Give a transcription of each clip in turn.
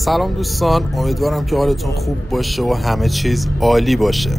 سلام دوستان امیدوارم که حالتون خوب باشه و همه چیز عالی باشه.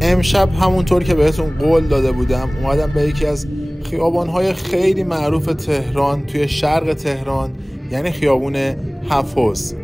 امشب همونطور که بهتون قول داده بودم اومدم به یکی از خیابانهای خیلی معروف تهران توی شرق تهران یعنی خیابون حفظ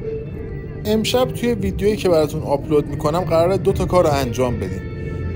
امشب توی ویدیویی که براتون آپلود می‌کنم قراره دو تا کار رو انجام بدیم.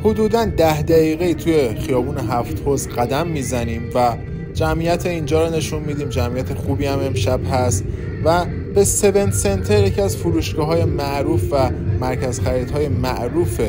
حدودا ده دقیقه توی خیابون هفت حوز قدم می‌زنیم و جمعیت اینجا رو نشون میدیم. جمعیت خوبی هم امشب هست و به سون سنتر یکی از فروشگاه های معروف و مرکز خریدهای معروف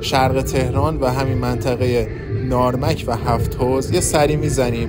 شرق تهران و همین منطقه نارمک و هفت حوز. یه سری می‌زنیم.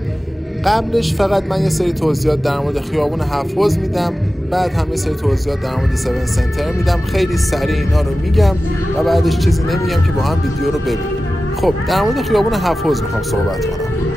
قبلش فقط من یه سری توضیحات در مورد خیابون هفت حوز میدم. بعد هم یه سری توضیحات در مورد 7 سنتر میدم. خیلی سریع اینا رو میگم و بعدش چیزی نمیگم که با هم ویدیو رو ببینیم. خب در مورد خیابون هفت حوز می‌خوام صحبت کنم.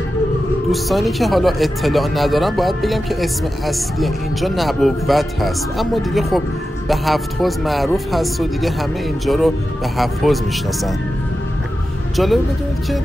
دوستانی که حالا اطلاع ندارم باید بگم که اسم اصلی اینجا نبوت هست. اما دیگه خب به هفت حوز معروف هست و دیگه همه اینجا رو به هفت حوز می‌شناسن. جالب بدونید که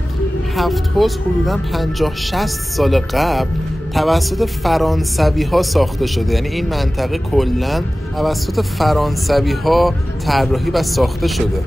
هفت حوز حدودا 50 60 سال قبل توسط فرانسوی ها ساخته شده. یعنی این منطقه کلا توسط فرانسوی ها طراحی و ساخته شده.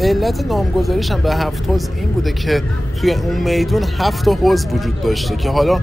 علت نامگذاریش هم به هفت حوز این بوده که توی اون میدون هفت حوز وجود داشته که حالا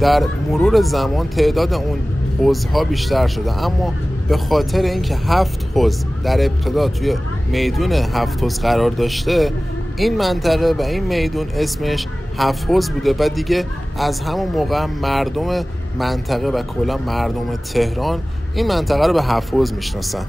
در مرور زمان تعداد اون حوزها بیشتر شده. اما به خاطر اینکه هفت حوز در ابتدا توی میدون هفت حوز قرار داشته این منطقه و این میدون اسمش هفت حوز بوده و دیگه از همون موقع مردم منطقه و کلا مردم تهران این منطقه رو به هفت حوز می‌شناسن.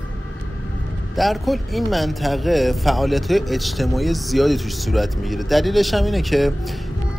در کل این منطقه فعالیت های اجتماعی زیادی توش صورت می‌گیره. دلیلش هم اینه که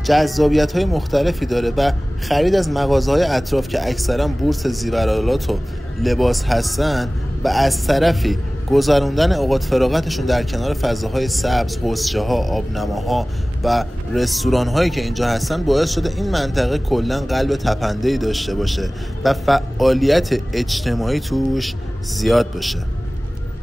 جذابیت های مختلفی داره و خرید از مغازه های اطراف که اکثرا بورس زیورالات و لباس هستن و از طرفی گذراندن اوقات فراغتشون در کنار فضاهای سبز، حوزچه ها، آبنماها و رستوران هایی که اینجا هستن باعث شده این منطقه کلا قلب تپنده داشته باشه و فعالیت اجتماعی توش زیاد باشه.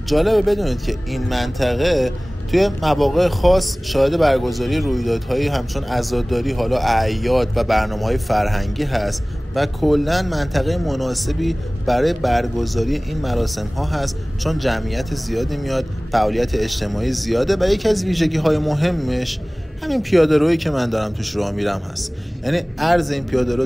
جالبه بدونید که این منطقه توی مواقع خاص شاهد برگزاری رویدادهایی همچون عزاداری حالا اعیاد و برنامه های فرهنگی هست و کلا منطقه مناسبی برای برگزاری این مراسم ها هست چون جمعیت زیادی میاد فعالیت اجتماعی زیاده و یکی از ویژگی های مهمش همین پیاده روی که من دارم توش راه میرم هست. یعنی عرض این پیاده رو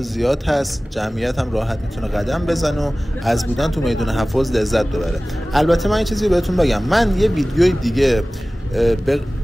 زیاد هست جمعیت هم راحت می‌تونه قدم بزنه و از بودن تو میدون حفظ لذت ببره. البته من این چیزی بهتون بگم. من یه ویدیوی دیگه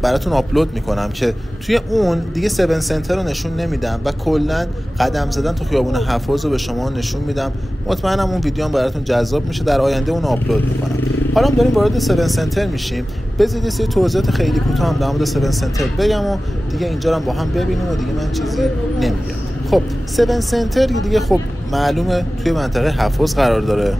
براتون آپلود می‌کنم که توی اون دیگه 7 سنتر رو نشون نمیدم و کلا قدم زدن تو خیابون حفظ رو به شما نشون میدم. مطمئنم اون ویدیو هم براتون جذاب میشه. در آینده اون آپلود می‌کنم. حالا هم داریم وارد 7 سنتر میشیم. بذارید سری توضیحات خیلی کوتاه هم در مورد 7 سنتر بگم و دیگه اینجا هم با هم ببینیم و دیگه من چیزی نمیگم. خب 7 سنتر دیگه خب معلومه توی منطقه حفظ قرار داره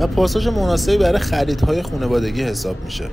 و پاساژ مناسبی برای خریدهای خانوادگی حساب میشه.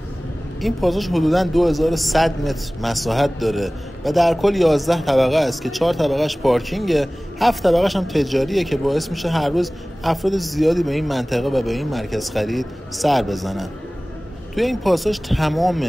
این پاساژ حدودا 2100 متر مساحت داره و در کل 11 طبقه است که 4 طبقهش پارکینگه 7 طبقهش هم تجاریه که باعث میشه هر روز افراد زیادی به این منطقه و به این مرکز خرید سر بزنن. توی این پاساژ تمام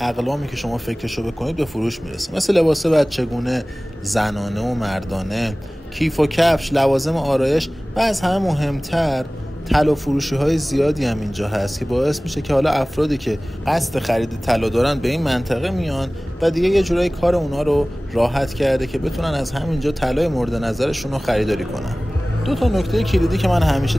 اقلامی که شما فکرشو بکنید به فروش می‌رسه. مثل لباس بچگونه زنانه و مردانه کیف و کفش لوازم آرایش و از همه مهمتر طلا فروشی های زیادی هم اینجا هست که باعث میشه که حالا افرادی که قصد خرید طلا دارن به این منطقه میان و دیگه یه جورایی کار اونا رو راحت کرده که بتونن از همینجا طلای مورد نظرشون رو خریداری کنن. دو تا نکته کلیدی که من همیشه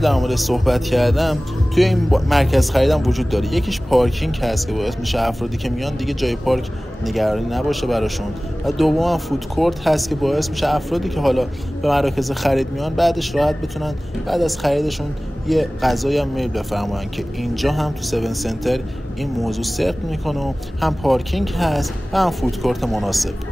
در مورد صحبت کردم توی این مرکز خریدم وجود داره. یکیش پارکینگ هست که باعث میشه افرادی که میان دیگه جای پارک نگرانی نباشه براشون. و دوم food court هست که باعث میشه افرادی که حالا به مراکز خرید میان بعدش راحت بتونن بعد از خریدشون یه غذایی هم میل بفرماین که اینجا هم تو 7 سنتر این موضوع صدق می‌کنه هم پارکینگ هست و هم food court مناسب.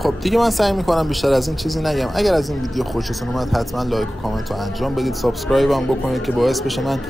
خب دیگه من سعی می‌کنم بیشتر از این چیزی نگم. اگر از این ویدیو خوشتون اومد حتما like و کامنت رو انجام بدید. subscribe هم بکنید که باعث بشه من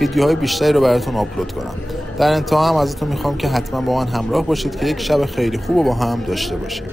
ویدیوهای بیشتری رو براتون آپلود کنم. در انتها هم ازتون می‌خوام که حتما با من همراه باشید که یک شب خیلی خوب و با هم داشته باشیم.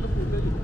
شاهیان 500 خورده دید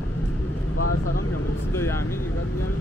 با ارسلان میگم سی دو یمینی بعد میگم